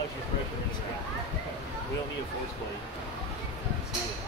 Alex is. We don't need a force plate.